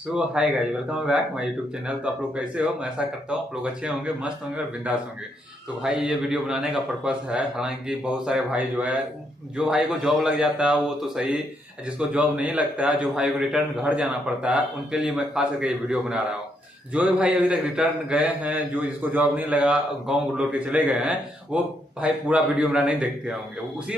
So hi guys welcome back my YouTube channel तो आप लोग कैसे हो? मैं ऐसा करता हूँ, आप लोग अच्छे होंगे, मस्त होंगे और बिंदास होंगे। तो भाई, ये वीडियो बनाने का पर्पस है। हालाँकि बहुत सारे भाई जो है, जो भाई को जॉब लग जाता है, वो तो सही जिसको जॉब नहीं लगता जो भाई को रिटर्न घर जाना पड़ता है, उनके लिए मैं खास करके ये वीडियो बना रहा हूँ। जो भी भाई अभी तक रिटर्न गए हैं, जो जिसको जॉब नहीं लगा, गाँव लौट के चले गए हैं, वो भाई पूरा वीडियो मेरा नहीं देखते होंगे उसी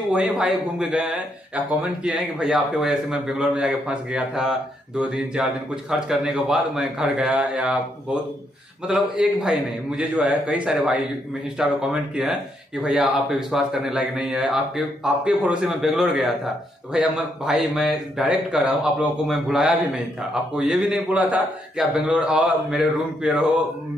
वही भाई घूम के गए हैं, या कमेंट किए हैं कि भैया आपके वजह से मैं बेंगलोर में जाके फंस गया था, दो दिन, चार दिन, कुछ खर्च करने के बाद मैं घर गया, या बहुत मतलब एक भाई नहीं, मुझे जो है, कई सारे भाई इंस्टा पे कमेंट किए हैं कि भैया आप पे विश्वास करने लायक नहीं है, आपके आपके भरोसे में बेंगलोर गया था। तो भैया मैं, भाई मैं डायरेक्ट कर रहा हूँ, आप लोगों को मैं बुलाया भी नहीं था। आपको ये भी नहीं बोला था कि आप बेंगलोर आओ, मेरे रूम पे रहो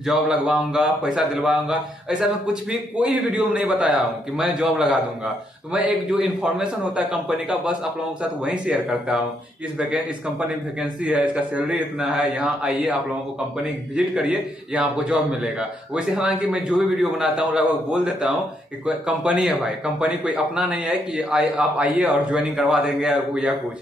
जॉब लगवाऊँगा, पैसा दिलवाऊँगा, ऐसा मैं कुछ भी, कोई भी वीडियो में नहीं बताया। हूँ कि मैं जॉब लगा दूँगा। तो मैं एक जो इन्फॉर्मेशन होता है कंपनी का, बस आप लोगों के साथ वही शेयर करता हूँ। इस इस कंपनी में वैकेंसी है, इसका सैलरी इतना है, यहाँ आइए, आप लोगों को कंपनी विज़िट करिए, यहाँ आपको जॉब मिलेगा। वैसे हालाँकि मैं जो भी वीडियो बनाता हूँ, लगभग बोल देता हूँ कि कंपनी है भाई। कंपनी कोई अपना नहीं है कि आप आइए और ज्वाइनिंग करवा देंगे या कुछ।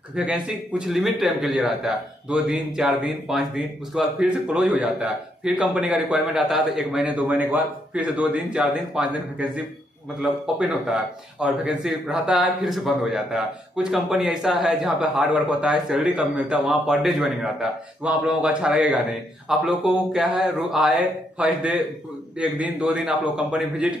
वैकेंसी कुछ लिमिट टाइम के लिए रहता है। दो दिन, चार दिन, पाँच दिन, उसके बाद फिर से क्लोज हो जाता है। फिर कंपनी का रिक्वायरमेंट आता है तो एक महीने, दो महीने के बाद फिर से दो दिन, चार दिन, पाँच दिन वैकेंसी मतलब ओपन होता है और वैकेंसी रहता है, फिर से बंद हो जाता है। कुछ कंपनी ऐसा है जहाँ पे हार्ड वर्क होता है सैलरी कम मिलता है वहाँ पर डे ज्वाइनिंग रहता है। वहाँ आप लोगों को अच्छा लगेगा नहीं। आप लोग को क्या है आए फ़र्स्ट डे एक दिन, दो दिन आप लोग कंपनी विज़िट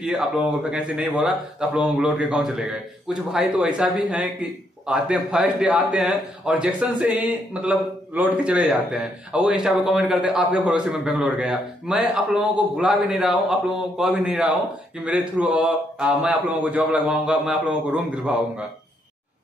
किए, आप लोगों को वैकेंसी नहीं बोला तो आप लोगों को लौट के गाँव चले गए। कुछ भाई तो ऐसा भी है कि आते हैं फ़र्स्ट डे आते हैं और जैक्सन से ही मतलब लौट के चले जाते हैं। और वो इंस्टा पे कमेंट करते हैं, आपके भरोसे में बेंगलोर गया। मैं आप लोगों को बुला भी नहीं रहा हूँ, आप लोगों को कह भी नहीं रहा हूँ कि मेरे थ्रू और मैं आप लोगों को जॉब लगवाऊँगा, मैं आप लोगों को रूम दिलवाऊँगा।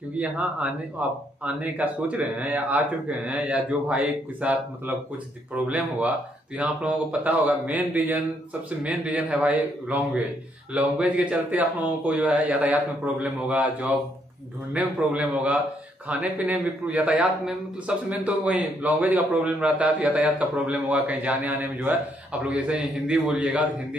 क्योंकि यहाँ आने, आप आने का सोच रहे हैं या आ चुके हैं या जो भाई के साथ मतलब कुछ प्रॉब्लम हुआ तो यहाँ आप लोगों को पता होगा मेन रीजन सबसे मेन रीजन है भाई लैंग्वेज लैंग्वेज के चलते आप लोगों को जो है यातायात में प्रॉब्लम होगा जॉब ढूँढने में प्रॉब्लम होगा। खाने पीने में यातायात में मतलब सबसे मेन तो वही लैंग्वेज का प्रॉब्लम रहता है तो यातायात का प्रॉब्लम होगा, कहीं जाने आने में जो है। आप लोग जैसे हिंदी बोलिएगा तो हिंदी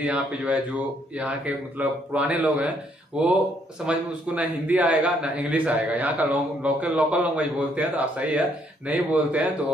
यहाँ पे जो है, जो यहाँ के मतलब पुराने लोग हैं वो समझ में उसको ना हिंदी आएगा, ना इंग्लिश आएगा। यहाँ का लोकल लोकल लैंग्वेज बोलते हैं तो आप सही है। नहीं बोलते हैं तो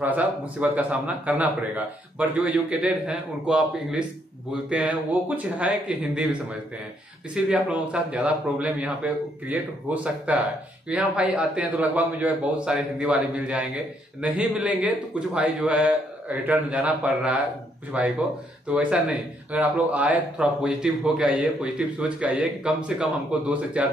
थोड़ा सा मुसीबत का सामना करना पड़ेगा। बट जो एजुकेटेड हैं, उनको आप इंग्लिश बोलते हैं, वो कुछ है कि हिंदी भी समझते हैं। इसीलिए आप लोगों के साथ ज़्यादा प्रॉब्लम यहाँ पे क्रिएट हो सकता है। तो यहाँ भाई आते हैं तो लगभग में जो है बहुत सारे हिंदी वाले मिल जाएँगे। नहीं मिलेंगे तो कुछ भाई जो है रिटर्न जाना पड़ रहा है कुछ भाई को तो ऐसा नहीं। अगर आप लोग आए, थोड़ा पॉजिटिव हो के आइए पॉजिटिव सोच के आइए कि कम से कम हमको दो से चार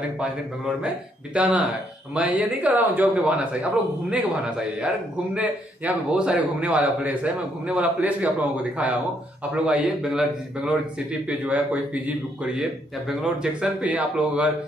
दिन, पाँच दिन बेंगलोर में बिताना है। मैं ये नहीं कर रहा हूँ जॉब के बहाना चाहिए आप लोग घूमने के बहाना चाहिए यार। घूमने, यहाँ पे बहुत सारे घूमने वाला प्लेस है। मैं घूमने वाला प्लेस भी आप लोगों को दिखाया हूँ। आप लोग आइए, बेंगलोर बेंगलोर सिटी पे जो है कोई पीजी बुक करिए। या बेंगलोर जंक्शन पे आप लोग अगर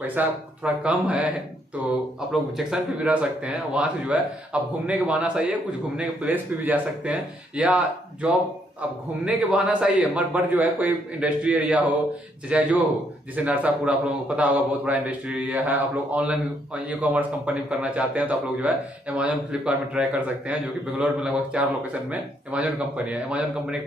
पैसा थोड़ा कम है तो आप लोग जंक्शन पे भी रह सकते हैं, वहाँ से जो है, आप घूमने के बहाना सही है कुछ घूमने के प्लेस पे भी जा सकते हैं, या जॉब अब घूमने के बहाना सही है बट जो है कोई इंडस्ट्री एरिया हो, चाहे जो हो, जैसे नरसापुर आप लोगों को पता होगा, बहुत बड़ा इंडस्ट्री एरिया है, आप लोग ऑनलाइन ई कॉमर्स कंपनी करना चाहते हैं तो आप लोग जो है अमेजोन फ्लिपकार्ट में ट्राई कर सकते हैं, जो कि बेंगलोर में लगभग चार लोकेशन में अमेजोन कंपनी है। अमेजोन कंपनी के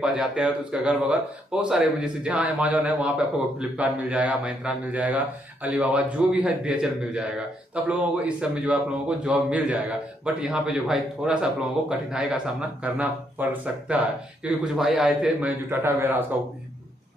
पास जाते हैं तो उसका घर बगल बहुत सारे, जैसे जहाँ अमेजोन है, वहाँ पे आपको फ्लिपकार्ट मिल जाएगा महिंद्रा मिल जाएगा अलीबाबा जो भी है डीएचएल मिल जाएगा। तो आप लोगों को इस सब में जो आप लोगों को जॉब मिल जाएगा। बट यहाँ पे जो भाई थोड़ा सा आप लोगों को कठिनाई का सामना करना पड़ सकता है। क्योंकि कुछ भाई आए थे, मैं जो टाटा वगैरह उसका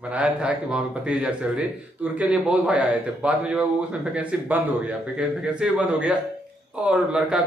बनाया था कि वहाँ पे पच्चीस हज़ार सैलरी तो उनके लिए बहुत भाई आए थे। बाद में जो है, वो उसमें वैकेंसी बंद हो गया। वैकेंसी बंद हो गया। और लड़का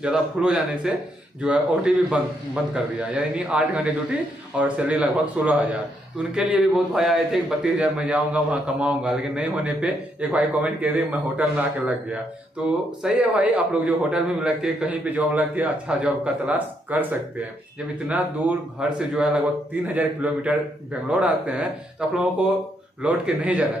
ज़्यादा फुल हो जाने से जो है भी बंद बंद कर दिया। यानी आठ घंटे ड्यूटी और सैलरी लगभग सोलह हज़ार। तो उनके लिए भी बहुत भाई आए थे, बत्तीस हज़ार मैं जाऊँगा, वहाँ कमाऊँगा, लेकिन नहीं होने पे एक भाई कमेंट कर रहे, मैं होटल में आके लग गया। तो सही है भाई, आप लोग जो होटल में लग के, कहीं पे जॉब लग के अच्छा जॉब का तलाश कर सकते हैं। जब इतना दूर घर से जो है लगभग तीन हज़ार किलोमीटर बेंगलोर आते हैं तो आप लोगों को लौट के नहीं जाना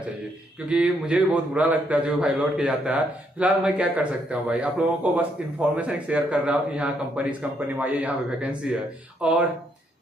चाहिए। क्योंकि मुझे भी बहुत बुरा लगता है जो भाई लौट के जाता है। फ़िलहाल मैं क्या कर सकता हूँ भाई? आप लोगों को बस इन्फॉर्मेशन शेयर कर रहा हूँ यहाँ कंपनी इस कंपनी में आइए, यहाँ पे वैकेंसी है। और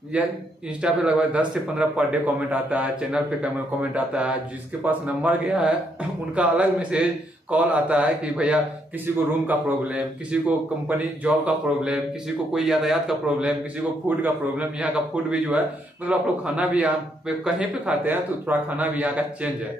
इंस्टा पे लगभग दस से पंद्रह पर डे कमेंट आता है चैनल पे कमेंट आता है, जिसके पास नंबर गया है, उनका अलग मैसेज कॉल आता है कि भैया, किसी को रूम का प्रॉब्लम किसी को कंपनी जॉब का प्रॉब्लम किसी को कोई यातायात का प्रॉब्लम किसी को फ़ूड का प्रॉब्लम यहाँ का फ़ूड भी जो है मतलब आप लोग खाना भी यहाँ पे कहीं पे खाते हैं तो थोड़ा खाना भी यहाँ का चेंज है।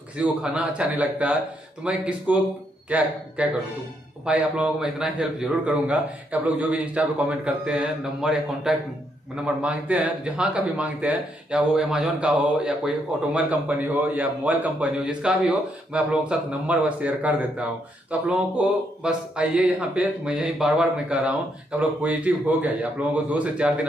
तो किसी को खाना अच्छा नहीं लगता है तो मैं किसको, क्या क्या करूँ? तो भाई आप लोगों को मैं इतना हेल्प ज़रूर करूँगा कि आप लोग जो भी इंस्टा पे कमेंट करते हैं नंबर या कॉन्टैक्ट नंबर मांगते हैं तो जहाँ का भी मांगते हैं, या वो अमेजोन का हो, या कोई ऑटोमोबाइल कंपनी हो, या मोबाइल कंपनी हो, जिसका भी हो, मैं आप लोगों के साथ नंबर बस शेयर कर देता हूँ। तो आप लोगों को बस आइए यहाँ पे, मैं यही बार बार मैं कह रहा हूँ आप लोग पॉजिटिव हो गया। आप लोगों को दो से चार दिन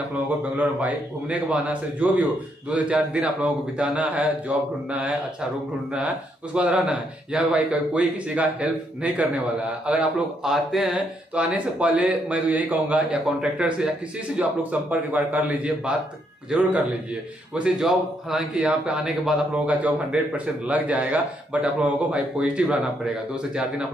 आप लोगों को बेंगलोर भाई घूमने के बहाना से जो भी हो, दो से चार दिन आप लोगों को बिताना है जॉब ढूंढना है अच्छा रूम ढूंढना है, उसके बाद रहना है। यहाँ भाई कोई किसी का हेल्प नहीं करने वाला है। अगर आप लोग आते हैं तो आने से पहले मैं तो यही कहूँगा या कॉन्ट्रेक्टर से या किसी से जो आप लोग संपर्क कर लीजिए, बात ज़रूर कर लीजिए। वैसे जॉब हालाँकि यहाँ पे आने के बाद आप लोगों का जॉब हंड्रेड परसेंट लग जाएगा बट आप लोगों को भाई पॉजिटिव रहना पड़ेगा। दो से चार दिन आप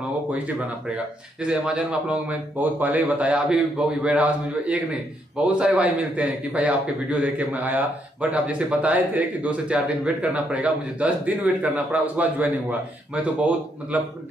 लोगों को पॉजिटिव रहना पड़ेगा। जैसे अमेजन में आप लोगों मैं बहुत पहले ही बताया, अभी भी वेयर हाउस में जो एक नहीं, बहुत सारे भाई मिलते हैं कि भाई आपके वीडियो देख के मैं आया बट आप जैसे बताए थे कि दो से चार दिन वेट करना पड़ेगा, मुझे दस दिन वेट करना पड़ा उसके बाद ज्वाइनिंग हुआ। मैं तो बहुत मतलब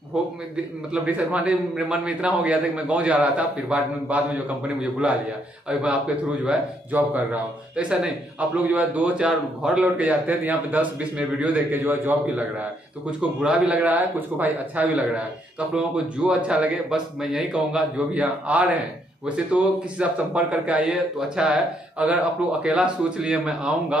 वो मतलब डिसएडवांटेज मेरे मन में इतना हो गया था कि मैं गाँव जा रहा था, फिर बाद में बाद में जो कंपनी मुझे बुला लिया। अभी मैं आपके थ्रू जो है जॉब कर रहा हूँ। तो ऐसा नहीं, आप लोग जो है दो चार घर लौट के जाते हैं तो यहाँ पे दस बीस में वीडियो देख के जो है जॉब भी लग रहा है। तो कुछ को बुरा भी लग रहा है, कुछ को भाई अच्छा भी लग रहा है। तो आप लोगों को जो अच्छा लगे, बस मैं यही कहूँगा, जो भी यहाँ आ रहे हैं, वैसे तो किसी से आप संपर्क करके आइए तो अच्छा है। अगर आप लोग अकेला सोच लिए, मैं आऊँगा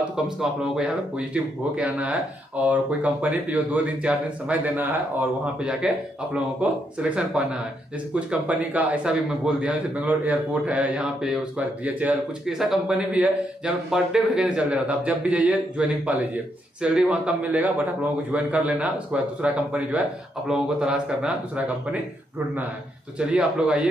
तो कम से कम आप लोगों को यहाँ पे पॉजिटिव हो के आना है। और कोई कंपनी पे जो दो दिन, चार दिन समय देना है और वहाँ पे जाके आप लोगों को सिलेक्शन पाना है। जैसे कुछ कंपनी का ऐसा भी मैं बोल दिया, जैसे बेंगलोर एयरपोर्ट है, यहाँ पे उसके बाद डीएचएल कुछ ऐसा कंपनी भी है जहाँ पर डे वैकेंसी चल रहा था। आप जब भी जाइए ज्वाइनिंग पा लीजिए। सैलरी वहाँ कम मिलेगा बट आप लोगों को ज्वाइन कर लेना, उसके बाद दूसरा कंपनी जो है, आप लोगों को तलाश करना है, दूसरा कंपनी ढूंढना है। तो चलिए आप लोग आइए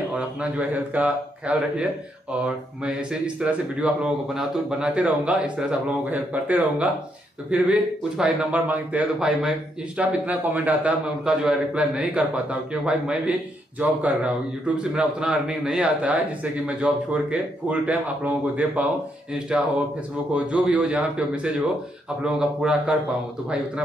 और अपना जो है हेल्थ का ख्याल रखिए और मैं ऐसे इस तरह से वीडियो आप लोगों को बनाते बनाते रहूँगा, इस तरह से आप लोगों को हेल्प करते रहूँगा। तो फिर भी कुछ भाई नंबर मांगते हैं तो भाई मैं इंस्टा पे इतना कमेंट आता है, मैं उनका जो है रिप्लाई नहीं कर पाता हूँ। क्योंकि भाई, मैं भी जॉब कर रहा हूँ। यूट्यूब से मेरा उतना अर्निंग नहीं आता है, जिससे कि मैं जॉब छोड़ के फुल टाइम आप लोगों को दे पाऊँ इंस्टा हो फेसबुक हो, जो भी हो, जहाँ पे मैसेज हो, आप लोगों का पूरा कर पाऊँ। तो भाई उतना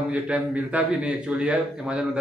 मुझे टाइम मिलता भी नहीं एक्चुअली है अमेजन में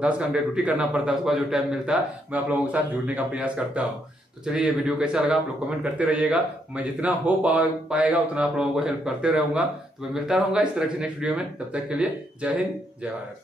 दस घंटे ड्यूटी करना पड़ता है, उसके जो टाइम मिलता है, मैं आप लोगों के साथ जुड़ने का प्रयास करता हूँ। तो चलिए ये वीडियो कैसा लगा आप लोग कमेंट करते रहिएगा। मैं जितना हो पा, पाएगा उतना आप लोगों को हेल्प करते रहूँगा। तो मैं मिलता रहूँगा इस तरह से नेक्स्ट वीडियो में। तब तक के लिए जय हिंद जय भारत।